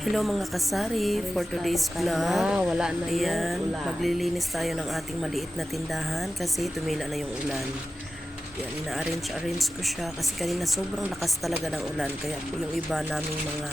Hello mga kasari, for today's vlog. wala na Ayan, maglilinis tayo ng ating maliit na tindahan kasi tumila na yung ulan. Yan, ina-arrange-arrange ko siya kasi kanina sobrang lakas talaga ng ulan. Kaya po yung iba naming mga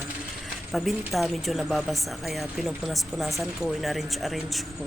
pabinta medyo nababasa. Kaya pinupunas-punasan ko, ina-arrange-arrange ko.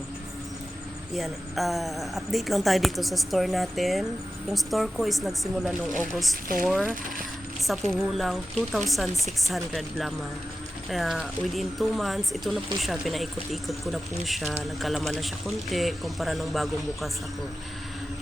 Yan, ah, update lang tayo dito sa store natin. Yung store ko is nagsimula nung August store sa puhunang 2,600 lamang. Kaya within 2 months, ito na po siya, pinaikot-ikot ko na po siya, nagkalaman na siya konti, kumpara nung bagong bukas ako.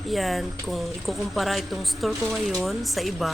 Yan, kung ikukumpara itong store ko ngayon sa iba,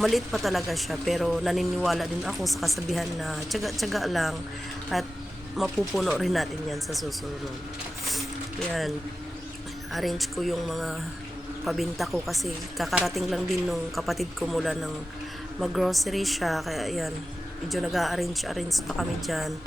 maliit pa talaga siya, pero naniniwala din ako sa kasabihan na tsaga-tsaga lang at mapupuno rin natin yan sa susunod. Yan, arrange ko yung mga pabinta ko kasi kakarating lang din nung kapatid ko mula ng mag-grocery siya. Kaya yan, medyo nag-arrange arrange pa kami dyan.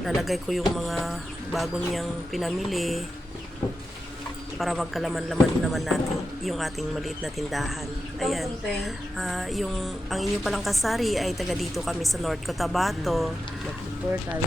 Lalagay ko yung mga bagong niyang pinamili para magkalaman-laman naman natin yung ating maliit na tindahan. Ayan. Ah, yung ang inyo palang kasari ay taga dito kami sa North Cotabato.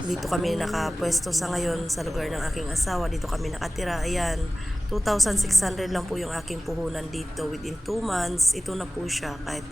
Dito kami nakapwesto sa ngayon sa lugar ng aking asawa. Dito kami nakatira. Ayan, 2,600 lang po yung aking puhunan dito. Within 2 months, ito na po siya. Kahit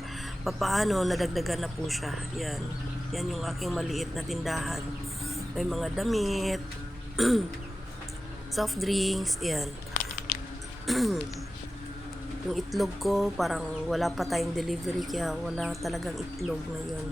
papaano, nadagdagan na po siya. Yan. Yan yung aking maliit na tindahan. May mga damit, soft drinks, yan. yung itlog ko, parang wala pa tayong delivery kaya wala talagang itlog ngayon.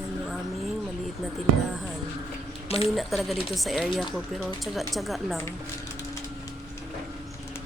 Yan yung aming maliit na tindahan. Mahina talaga dito sa area ko pero tsaga-tsaga lang.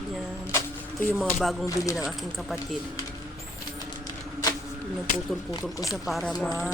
Yan. Ito yung mga bagong bili ng aking kapatid. Naputol-putol ko siya para ma...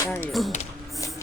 Tayo.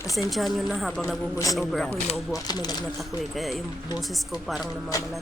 Pasensyahan nyo na habang nag-voice over ako, inuubo ako, may lagnat ako eh. Kaya yung boses ko parang namamalat.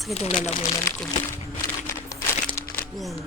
Sakit yung lalamunan ko. Yan.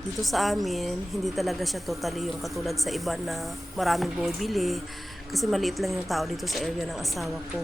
Dito sa amin, hindi talaga siya totally yung katulad sa iba na maraming bumibili. Kasi maliit lang yung tao dito sa area ng asawa ko.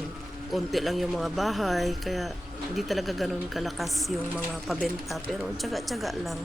Konti lang yung mga bahay, kaya hindi talaga ganun kalakas yung mga pabenta. Pero tsaga-tsaga lang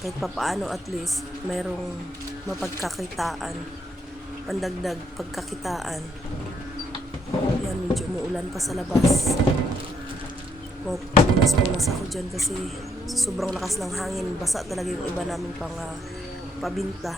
kahit papaano at least mayroong mapagkakitaan pandagdag pagkakitaan. Yan medyo umuulan pa sa labas. Punas-punas ako dyan kasi sobrang lakas ng hangin basa talaga yung iba namin pang ah, pabinta.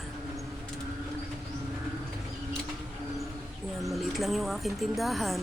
Yan maliit lang yung aking tindahan.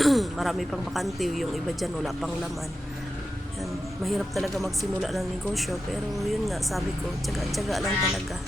Marami pang bakante yung iba dyan wala pang laman mahirap talaga magsimula ng negosyo pero yun nga sabi ko tsaga-tsaga lang talaga.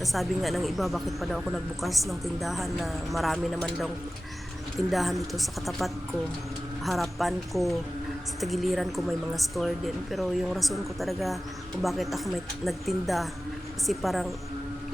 Sabi nga ng iba bakit pa daw ako nagbukas ng tindahan na marami naman daw tindahan dito sa katapat ko harapan ko sa tagiliran ko may mga store din. Pero yung rason ko talaga kung bakit ako may nagtinda kasi parang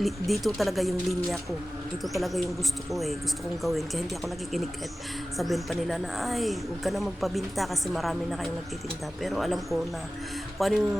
dito talaga yung linya ko. Dito talaga yung gusto ko eh. Gusto kong gawin. Kaya hindi ako nakikinig at sabihin pa nila na ay huwag ka na magpabinta kasi marami na kayong nagtitinda. Pero alam ko na kung ano yung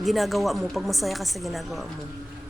ginagawa mo pag masaya ka sa ginagawa mo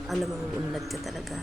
alam mo unlad ka talaga.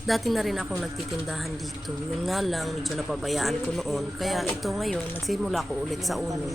Dati na rin akong nagtitindahan dito. Yun nga lang medyo napabayaan ko noon. Kaya ito ngayon nagsimula ko ulit sa uno.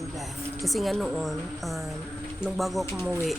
Kasi nga noon ah, nung bago ako umuwi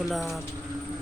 mula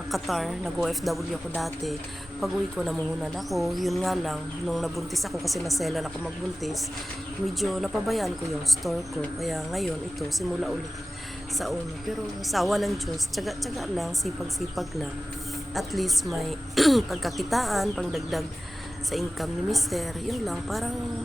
Qatar, nag-OFW ako dati. Pag uwi ko, namuhunan ako. Yun nga lang, nung nabuntis ako kasi naselan ako magbuntis, medyo napabayaan ko yung store ko. Kaya ngayon, ito, simula ulit sa uno. Pero sawa ng Diyos, tsaga-tsaga lang, sipag-sipag lang. At least may pagkakitaan, pangdagdag sa income ni Mister. Yun lang, parang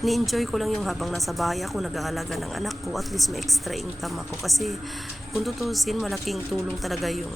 ni-enjoy ko lang yung habang nasa bahay ako, nag-aalaga ng anak ko, at least may extra income ako. Kasi kung tutusin, malaking tulong talaga yung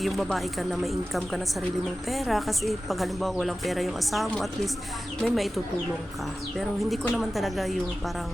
yung babae ka na may income ka na sarili mong pera. Kasi pag halimbawa walang pera yung asawa mo at least may maitutulong ka. Pero hindi ko naman talaga yung parang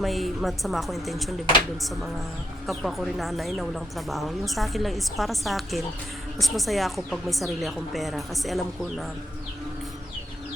may masama akong intention di ba dun sa mga kapwa ko rin nanay na walang trabaho. Yung sa akin lang is para sa akin mas masaya ako pag may sarili akong pera. Kasi alam ko na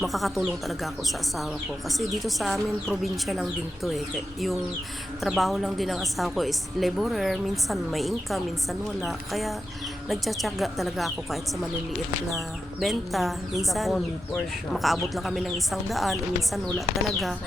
makakatulong talaga ako sa asawa ko. Kasi dito sa amin, probinsya lang din to eh. Yung trabaho lang din ng asawa ko is laborer. Minsan may income, minsan wala. Kaya nagtsatsaga talaga ako kahit sa maliliit na benta. Minsan Sabon, portion. makaabot lang kami ng isang daan o minsan wala talaga.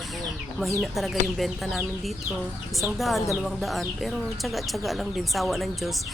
Mahina talaga yung benta namin dito. Isang daan, dalawang daan. Pero tsaga-tsaga lang din, sawa ng Diyos.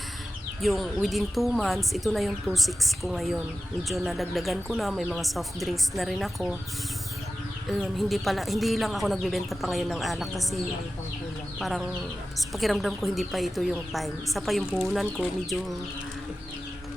Yung within 2 months, ito na yung 2.6 ko ngayon. Medyo nadagdagan ko na, may mga soft drinks na rin ako. Ayun, hindi pala hindi lang ako nagbebenta pa ngayon ng alak kasi parang sa pakiramdam ko hindi pa ito yung time. Isa pa yung puhunan ko medyo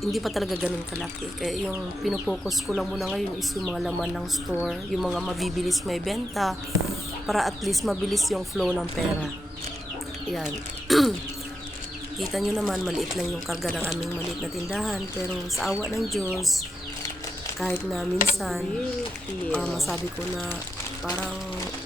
hindi pa talaga ganun kalaki. Kaya yung pinupokus ko lang muna ngayon is yung mga laman ng store, yung mga mabibilis may benta para at least mabilis yung flow ng pera. Yan. Kita nyo naman, maliit lang yung karga ng aming maliit na tindahan. Pero sa awa ng Diyos, kahit na minsan, ah, masabi ko na parang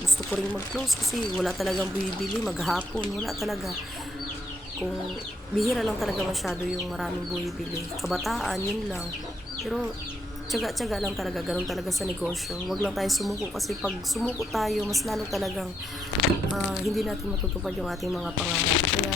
gusto ko rin mag-close kasi wala talagang bumibili maghapon wala talaga. Kung bihira lang talaga masyado yung maraming bumibili. Kabataan yun lang. Pero tsaga-tsaga lang talaga ganun talaga sa negosyo. Wag lang tayo sumuko kasi pag sumuko tayo mas lalo talagang ah, hindi natin matutupad yung ating mga pangarap. Kaya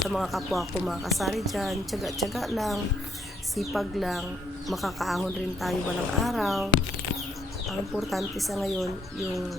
sa mga kapwa ko mga kasari dyan. Tsaga-tsaga lang sipag lang. Makakaahon rin tayo balang araw. Ang importante sa ngayon yung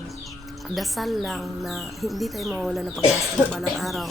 dasal lang na hindi tayo mawala ng pag-asa ng balang araw.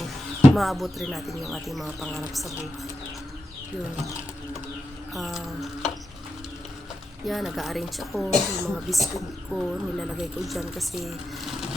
Maabot rin natin yung ating mga pangarap sa buhay. Yun. Ah yan, nag-arrange ako yung mga biscuit ko, nilalagay ko dyan kasi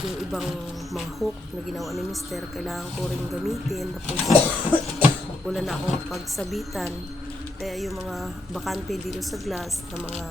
yung ibang mga hook na ginawa ni mister, kailangan ko rin gamitin. Tapos wala na akong pagsabitan. Kaya yung mga bakante dito sa glass na mga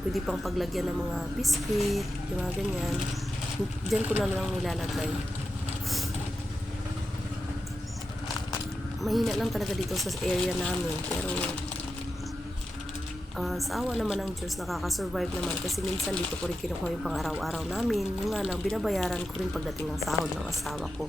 pwede pang paglagyan ng mga biscuit, yung mga ganyan dyan ko na lang nilalagay. Mahina lang talaga dito sa area namin pero ah, sa awa naman ng Diyos nakakasurvive naman kasi minsan dito ko rin kinukuha yung pang araw-araw namin yung nga lang binabayaran ko rin pagdating ng sahod ng asawa ko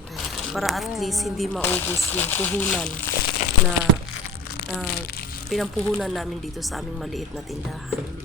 para at least hindi maubos yung puhunan na ah, pinampuhunan namin dito sa aming maliit na tindahan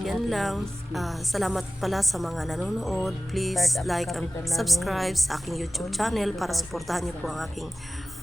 yan lang. Ah, salamat pala sa mga nanonood. Please like and subscribe sa aking YouTube channel para suportahan niyo po ang aking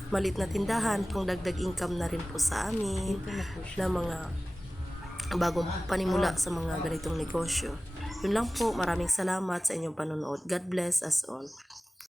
malit na tindahan. Kung dagdag income na rin po sa amin na mga bagong panimula sa mga ganitong negosyo. Yun lang po. Maraming salamat sa inyong panonood. God bless us all.